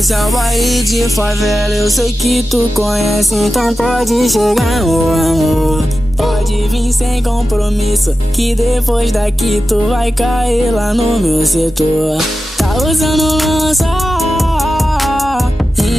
Esse é o baile de favela, eu sei que tu conhece, então pode chegar, meu amor. Pode vir sem compromisso, que depois daqui tu vai cair lá no meu setor. Tá usando lança,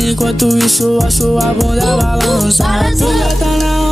enquanto isso a sua bunda balança. Tu já tá na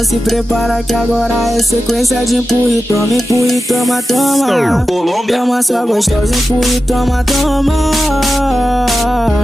então se prepara que agora é sequência de empurre, toma, empurre, toma, toma. Toma sua gostosa, empurre, toma, toma.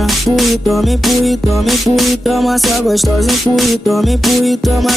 Empurre, toma, empurre, toma, empurre, toma sua gostosa, empurre, toma, empurre, toma.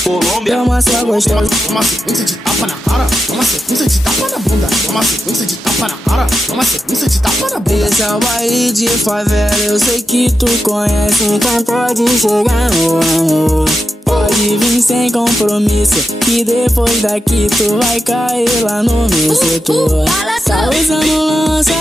Toma sua gostosa. Toma sequência de tapa na cara, toma sequência de tapa na bunda, toma sequência de tapa na cara, toma sequência de tapa na bunda. Esse é o baile de favela, eu sei que tu conhece, então pode chegar, meu amor. Pode vir sem compromisso Que depois daqui tu vai cair lá no meu setor Tá usando lança.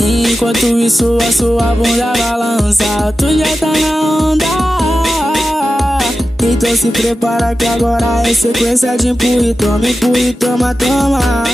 Enquanto isso a sua bunda balança. Tu já tá na onda. Então se prepara que agora é sequência de empurre Toma, empurre, toma, toma.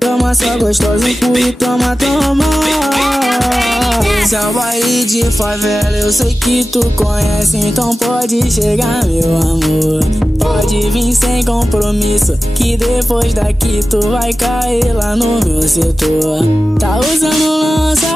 Toma só gostosa, empurre, toma, toma esse é o baile de favela, eu sei que tu conhece, então pode chegar, meu amor. Pode vir sem compromisso, que depois daqui tu vai cair lá no meu setor. Tá usando lança,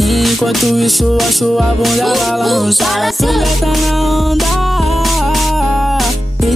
enquanto isso a sua bunda balança. Tu já tá na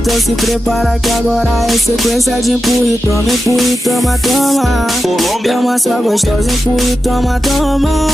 então se prepara que agora é sequência de empurre, toma, empurre, toma, toma. Sua gostosa, empurre, toma, toma.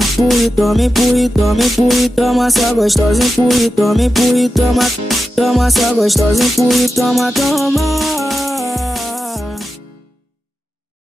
Empurre, toma, empurre, toma, empurre, toma sua gostosa, empurre, toma, empurre, toma. Toma sua gostosa, empurre, toma, toma.